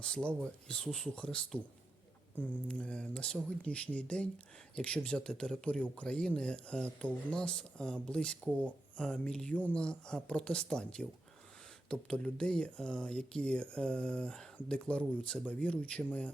Слава Ісусу Христу! Е, На сьогоднішній день, якщо взяти територію України, е, то в нас е, близько мільйона протестантів, тобто людей, які декларують себе віруючими,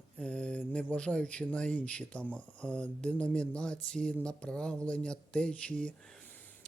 не вважаючи на інші там деномінації, направлення, течії,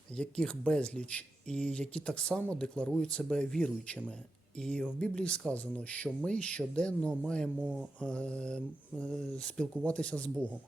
яких безліч, і які так само декларують себе віруючими. І в Біблії сказано, що ми щоденно маємо е, е, спілкуватися з Богом,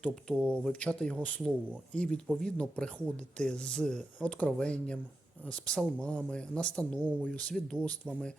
тобто вивчати Його Слово, і відповідно приходити з откровенням, з псалмами, настановою, свідоцтвами.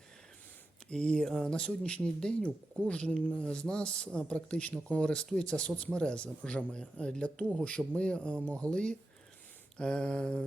І е, на сьогоднішній день кожен з нас практично користується соцмережами для того, щоб ми могли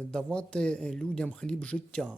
давати людям хліб життя,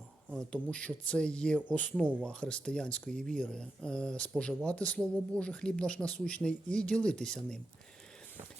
тому що це є основа християнської віри е, споживати Слово Боже, хліб наш насущний, і ділитися ним.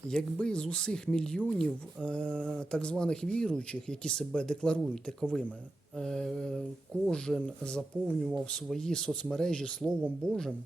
Якби з усіх мільйонів е, так званих віруючих, які себе декларують таковими, е, кожен заповнював свої соцмережі Словом Божим,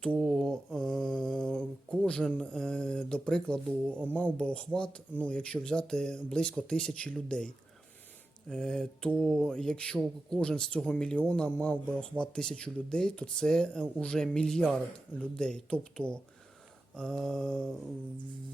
то е, кожен, е, до прикладу, мав би охват, ну, якщо взяти близько тисячі людей. Е, То якщо кожен з цього мільйона мав би охват тисячу людей, то це вже мільярд людей. Тобто, е,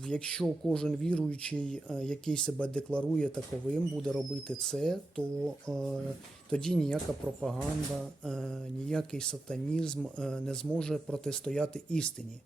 якщо кожен віруючий, е, який себе декларує таковим, буде робити це, то е, тоді ніяка пропаганда, е, ніякий сатанізм е, не зможе протистояти істині.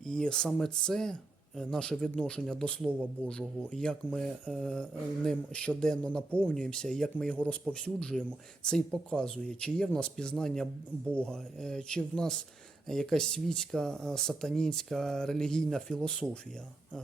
І саме це е, наше відношення до Слова Божого, як ми е, ним щоденно наповнюємося, як ми його розповсюджуємо, це і показує, чи є в нас пізнання Бога, е, чи в нас якась світська е, сатанінська релігійна філософія, е,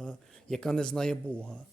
яка не знає Бога.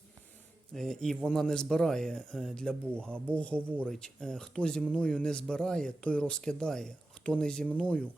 Е, І вона не збирає е, для Бога. Бог говорить: е, хто зі мною не збирає, той розкидає, хто не зі мною,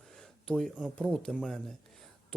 той е, проти мене.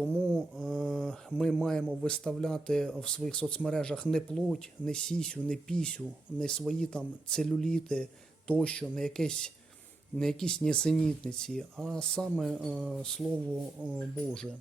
Тому е, ми маємо виставляти в своїх соцмережах не плоть, не сісю, не пісю, не свої там целюліти тощо, не якесь, не якісь нісенітниці, а саме е, Слово е, Боже.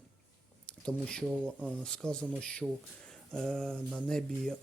Тому що сказано, що на небі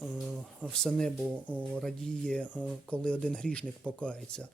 все небо радіє, коли один грішник покається.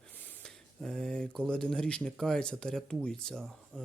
Е, Коли один грішник кається та рятується. Е,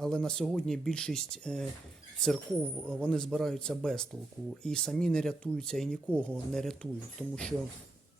Але на сьогодні більшість е, церков вони збираються без толку і самі не рятуються, і нікого не рятують, тому що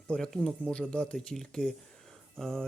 порятунок може дати тільки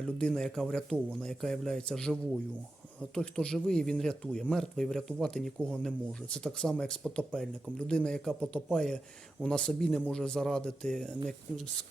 людина, яка врятована, яка є живою. Той, хто живий, він рятує. Мертвий врятувати нікого не може. Це так само, як з потопельником. Людина, яка потопає, вона собі не може зарадити,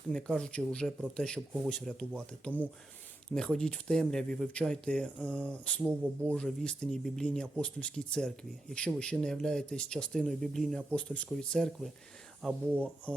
не кажучи вже про те, щоб когось врятувати. Тому не ходіть в темряві, вивчайте е, Слово Боже в істинній біблійній апостольській церкві. Якщо ви ще не являєтесь частиною біблійної апостольської церкви, або е,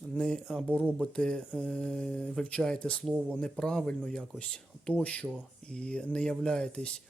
не або робите, е, вивчаєте слово неправильно якось тощо і не являєтесь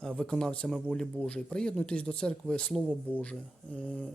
виконавцями волі Божої, приєднуйтесь до церкви Слово Боже,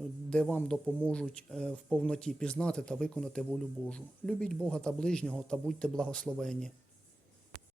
де вам допоможуть в повноті пізнати та виконати волю Божу. Любіть Бога та ближнього та будьте благословенні.